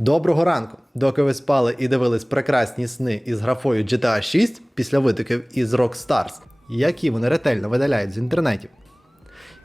Доброго ранку! Доки ви спали і дивились прекрасні сни із графою GTA 6 після витоків із Rockstars, які вони ретельно видаляють з інтернетів.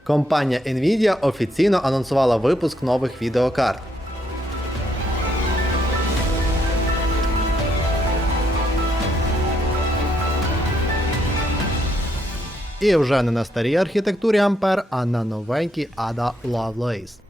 Компанія Nvidia офіційно анонсувала випуск нових відеокарт. І вже не на старій архітектурі Ampere, а на новенькій Ada Lovelace.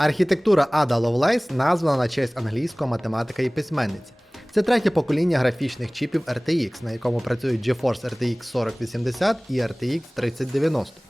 Архітектура Ada Lovelace названа на честь англійського математика і письменниці. Це третє покоління графічних чіпів RTX, на якому працюють GeForce RTX 4080 і RTX 3090.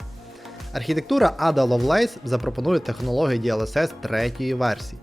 Архітектура Ada Lovelace запропонує технологію DLSS третьої версії.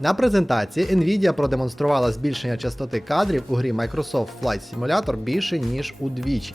На презентації Nvidia продемонструвала збільшення частоти кадрів у грі Microsoft Flight Simulator більше ніж удвічі.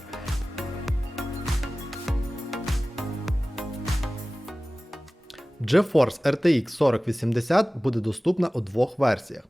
GeForce RTX 4080 буде доступна у двох версіях.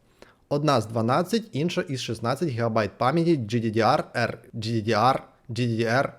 Одна з 12, інша із 16 ГБ пам'яті GDDR R, GDDR, GDDR,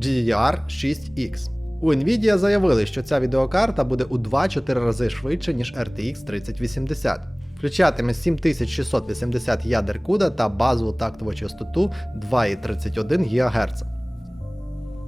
GDDR 6X. У Nvidia заявили, що ця відеокарта буде у 2-4 рази швидше, ніж RTX 3080. Включатиме 7680 ядер CUDA та базову тактову частоту 2,31 ГГц.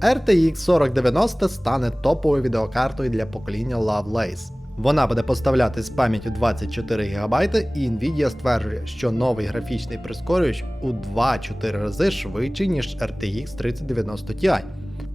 RTX 4090 стане топовою відеокартою для покоління Lovelace. Вона буде поставляти з пам'яттю 24 ГБ, і Nvidia стверджує, що новий графічний прискорювач у 2-4 рази швидший, ніж RTX 3090 Ti.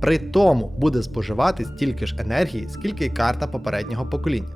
При тому буде споживати стільки ж енергії, скільки й карта попереднього покоління.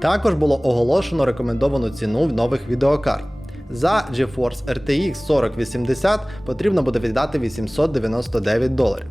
Також було оголошено рекомендовану ціну нових відеокарт. За GeForce RTX 4080 потрібно буде віддати 899 доларів.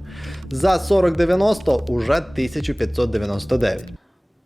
За 4090 уже 1599.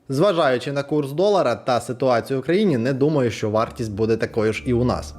Зважаючи на курс долара та ситуацію в Україні, не думаю, що вартість буде такою ж і у нас.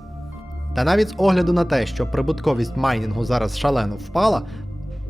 Та навіть з огляду на те, що прибутковість майнінгу зараз шалено впала,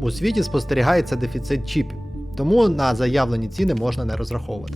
у світі спостерігається дефіцит чіпів, тому на заявлені ціни можна не розраховувати.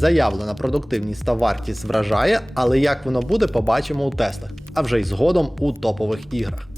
Заявлена продуктивність та вартість вражає, але як воно буде, побачимо у тестах, а вже й згодом у топових іграх.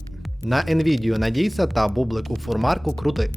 На Nvidia надійся та бублик у фурмарку крути.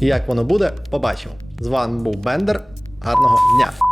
Як воно буде, побачимо. З вами був Бендер. Гарного дня!